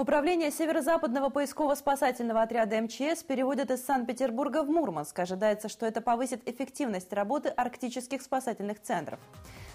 Управление Северо-Западного поисково-спасательного отряда МЧС переводят из Санкт-Петербурга в Мурманск. Ожидается, что это повысит эффективность работы арктических спасательных центров.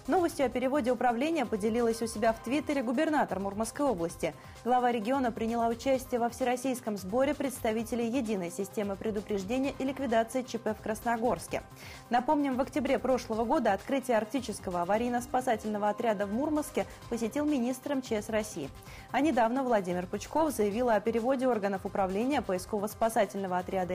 Новостью о переводе управления поделилась у себя в Твиттере губернатор Мурманской области. Глава региона приняла участие во всероссийском сборе представителей единой системы предупреждения и ликвидации ЧП в Красногорске. Напомним, в октябре прошлого года открытие арктического аварийно-спасательного отряда в Мурманске посетил министр МЧС России. А недавно Владимир Пучков заявил о переводе органов управления поисково-спасательного отряда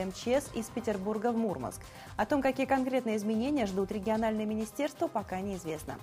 МЧС из Петербурга в Мурманск. О том, какие конкретные изменения ждут региональные министерства, пока неизвестно.